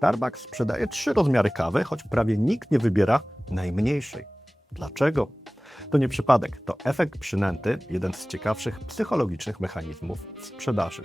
Starbucks sprzedaje trzy rozmiary kawy, choć prawie nikt nie wybiera najmniejszej. Dlaczego? To nie przypadek, to efekt przynęty, jeden z ciekawszych psychologicznych mechanizmów sprzedaży,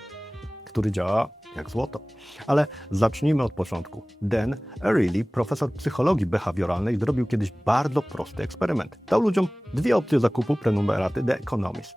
który działa jak złoto. Ale zacznijmy od początku. Dan Ariely, profesor psychologii behawioralnej, zrobił kiedyś bardzo prosty eksperyment. Dał ludziom dwie opcje zakupu prenumeraty The Economist.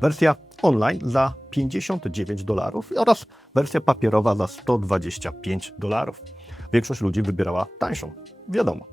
Wersja online za 59 dolarów oraz wersja papierowa za 125 dolarów. Większość ludzi wybierała tańszą, wiadomo.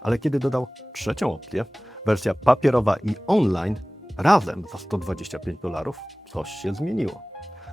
Ale kiedy dodał trzecią opcję, wersja papierowa i online razem za 125 dolarów, coś się zmieniło.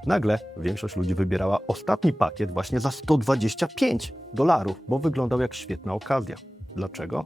Nagle większość ludzi wybierała ostatni pakiet właśnie za 125 dolarów, bo wyglądał jak świetna okazja. Dlaczego?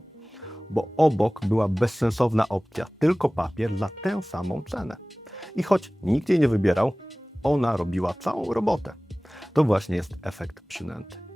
Bo obok była bezsensowna opcja, tylko papier za tę samą cenę. I choć nikt jej nie wybierał, ona robiła całą robotę. To właśnie jest efekt przynęty.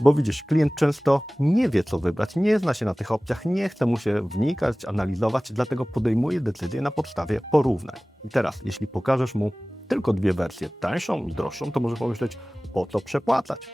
Bo widzisz, klient często nie wie, co wybrać, nie zna się na tych opcjach, nie chce mu się wnikać, analizować, dlatego podejmuje decyzję na podstawie porównań. I teraz, jeśli pokażesz mu tylko dwie wersje, tańszą i droższą, to może pomyśleć, po co przepłacać.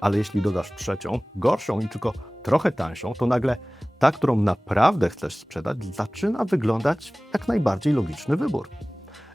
Ale jeśli dodasz trzecią, gorszą i tylko trochę tańszą, to nagle ta, którą naprawdę chcesz sprzedać, zaczyna wyglądać jak najbardziej logiczny wybór.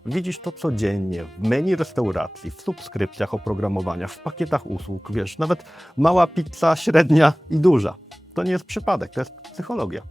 Widzisz to codziennie w menu restauracji, w subskrypcjach oprogramowania, w pakietach usług, wiesz, nawet mała pizza, średnia i duża. To nie jest przypadek, to jest psychologia.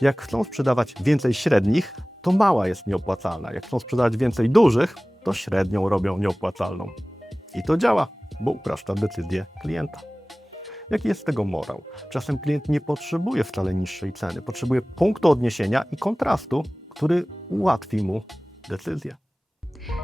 Jak chcą sprzedawać więcej średnich, to mała jest nieopłacalna. Jak chcą sprzedawać więcej dużych, to średnią robią nieopłacalną. I to działa, bo upraszcza decyzję klienta. Jaki jest tego morał? Czasem klient nie potrzebuje wcale niższej ceny, potrzebuje punktu odniesienia i kontrastu, który ułatwi mu decyzję.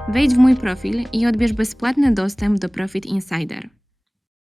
Wejdź w mój profil i odbierz bezpłatny dostęp do Profit Insider.